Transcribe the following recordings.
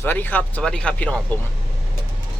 สวัสดีครับ สวัสดีครับพี่น้องผม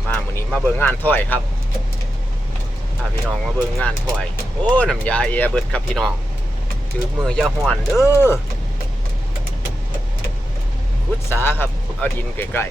มาวันนี้มาเบิ่งงานถ้อยครับพาพี่น้องมาเบิ่งงานถ้อย โอ้น้ำยาเอเบิดครับพี่น้องถือมือยาห่อนเด้อคุดสาครับเอาดินใกล้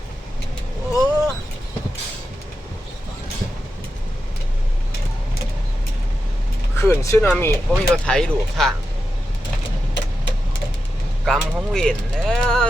ๆโอ้ขื่นซึนามิบ่มีรถไถดูทางกรรมของเวนแล้ว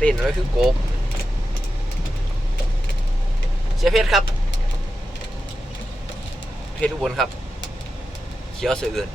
เต้นไว้คือกบเชียเพชรครับ เพชรอุบลครับ เขียวเสืออื่น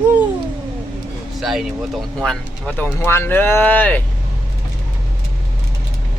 วู้ใส่นี่ว่าตรงหวนว่าตรงหวนเลย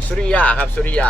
สุริยาครับ สุริยา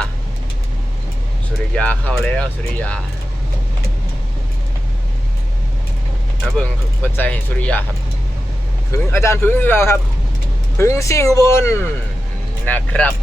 สุริยาเข้าแล้ว สุริยา มาเบิ่งคนใจให้สุริยาครับผึงอาจารย์ผึงคือเราครับผึงสิ่งอุบลนะครับ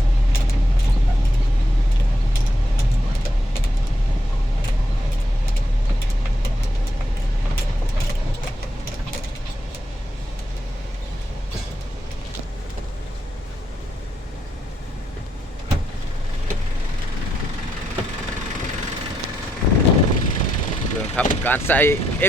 ครับ การใส่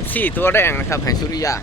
FC ตัวแรงนะครับให้สุริยา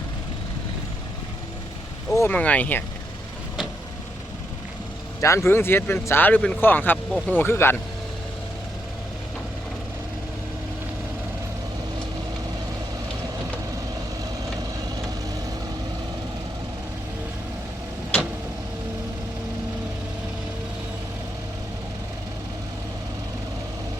โอ้ มาไงเฮียจานผึ้งเสียเป็นสาหรือเป็นข้องครับโอ้โหคือกัน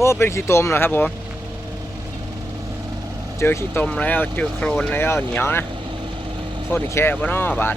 อ้เป็นขี้ตมเหรอครับผม เจอขี้ตมแล้วเจอโครนแล้วเหนียวนะโคตรแค่บ้านอบาด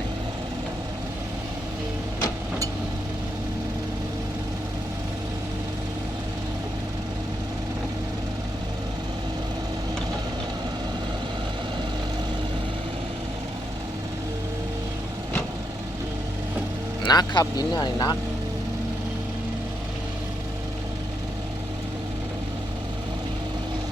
นักครับดินอะไรนัก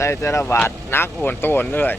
ใส่แต่ละบาทนักโอนโตนเลย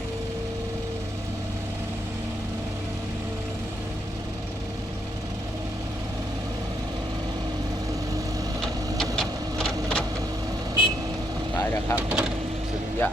ไปแล้วครับ สุริยา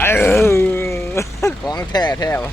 เออ ของแท้แท้วะ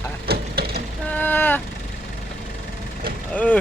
อ่าเออ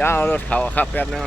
ยาวรถเขาครับแป๊บนึง